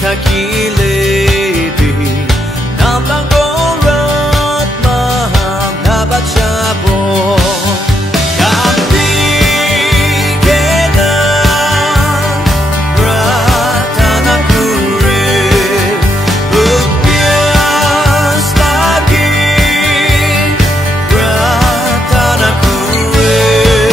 takile